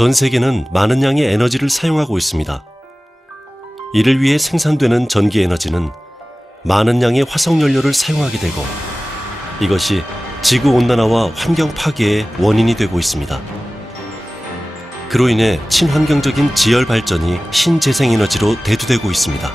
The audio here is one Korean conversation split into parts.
전 세계는 많은 양의 에너지를 사용하고 있습니다. 이를 위해 생산되는 전기 에너지는 많은 양의 화석 연료를 사용하게 되고 이것이 지구 온난화와 환경 파괴의 원인이 되고 있습니다. 그로 인해 친환경적인 지열 발전이 신재생 에너지로 대두되고 있습니다.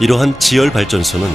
이러한 지열 발전소는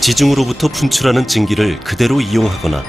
지중으로부터 분출하는 증기를 그대로 이용하거나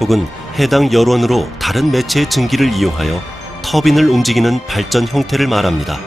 혹은 해당 열원으로 다른 매체의 증기를 이용하여 터빈을 움직이는 발전 형태를 말합니다.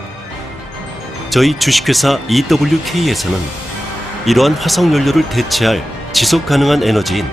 저희 주식회사 EWK에서는 이러한 화석 연료를 대체할 지속 가능한 에너지인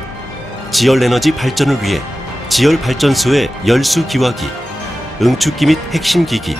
지열 에너지 발전을 위해 지열 발전소의 열수 기화기, 응축기 및 핵심 기기,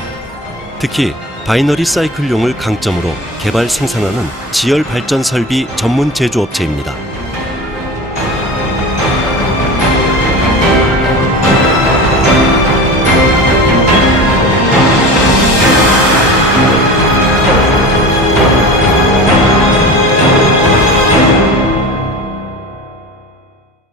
특히 binary cycle용을 강점으로 개발 생산하는 지열 발전 설비 전문 제조업체입니다.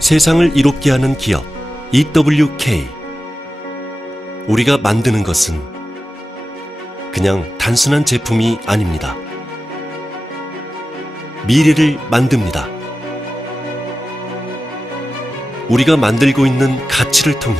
세상을 이롭게 하는 기업 EWK 우리가 만드는 것은 그냥 단순한 제품이 아닙니다. 미래를 만듭니다. 우리가 만들고 있는 가치를 통해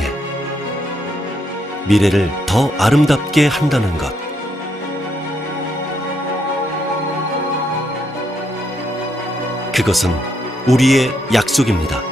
미래를 더 아름답게 한다는 것. 그것은 우리의 약속입니다.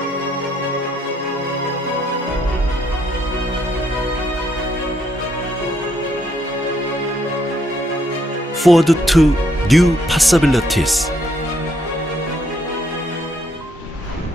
Forward to New Possibilities.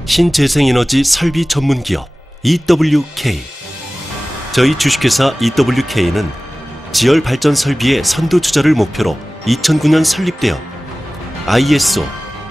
신재생에너지 설비 전문 기업 EWK 저희 주식회사 EWK는 지열 발전 설비의 선도 투자를 목표로 2009년 설립되어 ISO,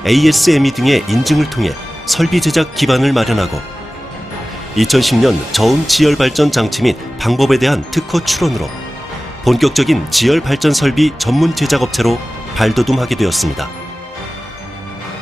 ASME 등의 인증을 통해 설비 제작 기반을 마련하고 2010년 저온 지열 발전 장치 및 방법에 대한 특허 출원으로 본격적인 지열 발전 설비 전문 제작업체로 발돋움하게 되었습니다.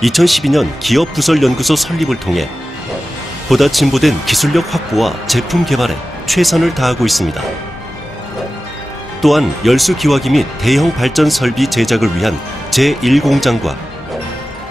2012년 기업 부설 연구소 설립을 통해 보다 진보된 기술력 확보와 제품 개발에 최선을 다하고 있습니다. 또한 열수 기화기 및 대형 발전 설비 제작을 위한 제1공장과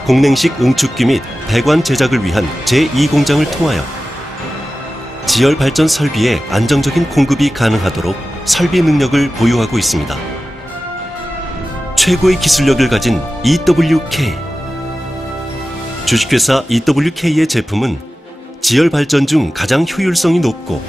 공냉식 응축기 및 배관 제작을 위한 제2공장을 통하여 지열 발전 설비의 안정적인 공급이 가능하도록 설비 능력을 보유하고 있습니다. 최고의 기술력을 가진 EWK 주식회사 EWK의 제품은 지열 발전 중 가장 효율성이 높고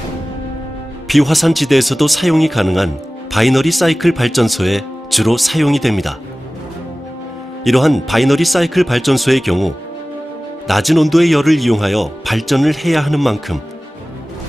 비화산 지대에서도 사용이 가능한 binary cycle 발전소에 주로 사용이 됩니다. 이러한 binary cycle 발전소의 경우 낮은 온도의 열을 이용하여 발전을 해야 하는 만큼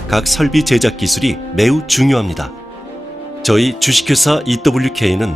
각 설비 제작 기술이 매우 중요합니다. 저희 주식회사 EWK는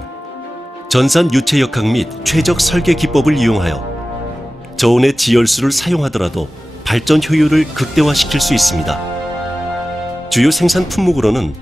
전산 유체 역학 및 최적 설계 기법을 이용하여 저온의 지열수를 사용하더라도 발전 효율을 극대화시킬 수 있습니다. 주요 생산 품목으로는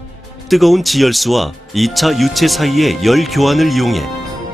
뜨거운 지열수와 2차 유체 사이의 열 교환을 이용해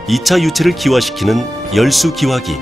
2차 유체를 기화시키는 열수 기화기,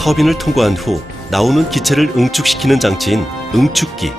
터빈을 통과한 후 나오는 기체를 응축시키는 장치인 응축기,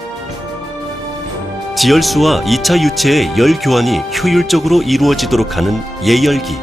지열수와 2차 유체의 열 교환이 효율적으로 이루어지도록 하는 예열기,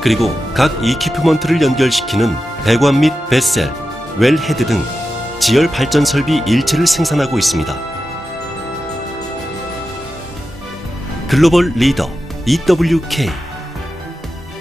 그리고 각 equipment를 연결시키는 배관 및 vessel, wellhead 등 지열 발전 설비 일체를 생산하고 있습니다. 글로벌 리더 EWK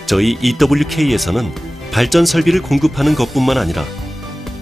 저희 EWK에서는 발전 설비를 공급하는 것뿐만 아니라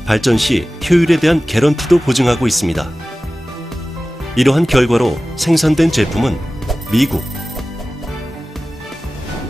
발전 시 효율에 대한 개런티도 보증하고 있습니다. 이러한 결과로 생산된 제품은 미국,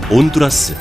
온두라스,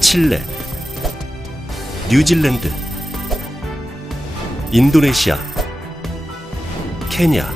칠레, 뉴질랜드, 인도네시아, 케냐,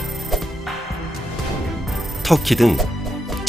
터키 등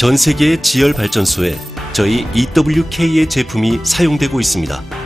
전 세계의 지열 발전소에 저희 EWK의 제품이 사용되고 있습니다.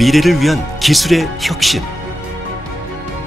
미래를 위한 기술의 혁신.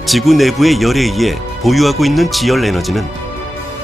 지구 내부의 열에 의해 보유하고 있는 지열 에너지는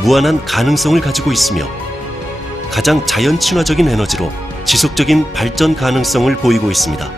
무한한 가능성을 가지고 있으며 가장 자연 친화적인 에너지로 지속적인 발전 가능성을 보이고 있습니다.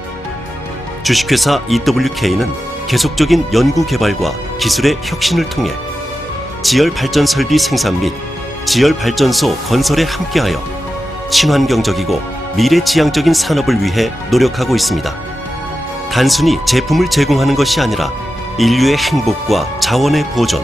주식회사 EWK는 계속적인 연구 개발과 기술의 혁신을 통해 지열 발전 설비 생산 및 지열 발전소 건설에 함께하여 친환경적이고 미래지향적인 산업을 위해 노력하고 있습니다. 단순히 제품을 제공하는 것이 아니라 인류의 행복과 자원의 보존,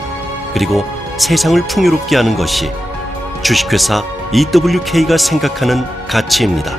그리고 세상을 풍요롭게 하는 것이 주식회사 EWK가 생각하는 가치입니다.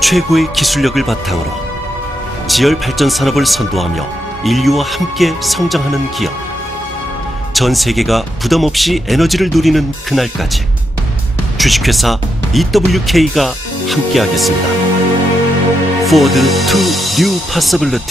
최고의 기술력을 바탕으로 지열 발전 산업을 선도하며 인류와 함께 성장하는 기업. 전 세계가 부담 없이 에너지를 누리는 그날까지 주식회사 EWK가 함께하겠습니다. for to new possibilities.